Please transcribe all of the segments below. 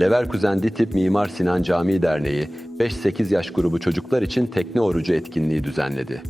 Leverkusen Ditip Mimar Sinan Camii Derneği 5-8 yaş grubu çocuklar için tekne orucu etkinliği düzenledi.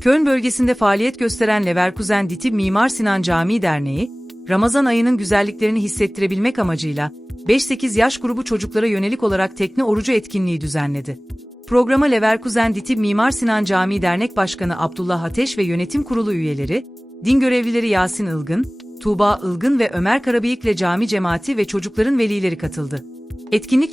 Köln bölgesinde faaliyet gösteren Leverkusen Ditip Mimar Sinan Camii Derneği, Ramazan ayının güzelliklerini hissettirebilmek amacıyla 5-8 yaş grubu çocuklara yönelik olarak tekne orucu etkinliği düzenledi. Programa Leverkusen Ditip Mimar Sinan Camii Dernek Başkanı Abdullah Ateş ve yönetim kurulu üyeleri, din görevlileri Yasin Ilgın, Tuğba Ilgın ve Ömer Karabıyık ile cami cemaati ve çocukların velileri katıldı. Etkinlik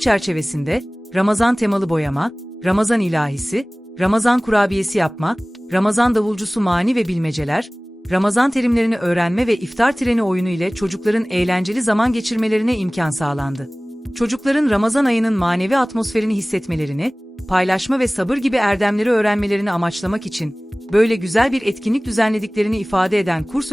çerçevesinde Ramazan temalı boyama, Ramazan ilahisi, Ramazan kurabiyesi yapma, Ramazan davulcusu mani ve bilmeceler, Ramazan terimlerini öğrenme ve iftar treni oyunu ile çocukların eğlenceli zaman geçirmelerine imkan sağlandı. Çocukların Ramazan ayının manevi atmosferini hissetmelerini, paylaşma ve sabır gibi erdemleri öğrenmelerini amaçlamak için böyle güzel bir etkinlik düzenlediklerini ifade eden kurs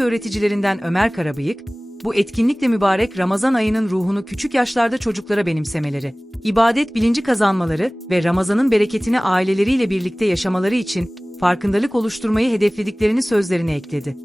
öğreticilerinden Ömer Karabıyık, bu etkinlikle mübarek Ramazan ayının ruhunu küçük yaşlarda çocuklara benimsemeleri, ibadet bilinci kazanmaları ve Ramazan'ın bereketini aileleriyle birlikte yaşamaları için farkındalık oluşturmayı hedeflediklerini sözlerine ekledi.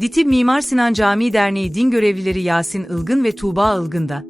Ditip Mimar Sinan Camii Derneği din görevlileri Yasin Ilgın ve Tuğba Ilgın da,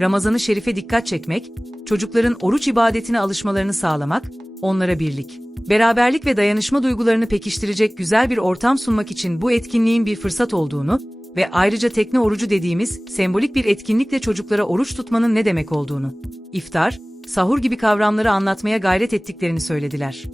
Ramazan'ı şerife dikkat çekmek, çocukların oruç ibadetine alışmalarını sağlamak, onlara birlik, beraberlik ve dayanışma duygularını pekiştirecek güzel bir ortam sunmak için bu etkinliğin bir fırsat olduğunu ve ayrıca tekne orucu dediğimiz sembolik bir etkinlikle çocuklara oruç tutmanın ne demek olduğunu, iftar, sahur gibi kavramları anlatmaya gayret ettiklerini söylediler.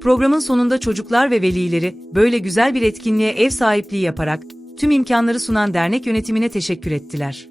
Programın sonunda çocuklar ve velileri böyle güzel bir etkinliğe ev sahipliği yaparak tüm imkanları sunan dernek yönetimine teşekkür ettiler.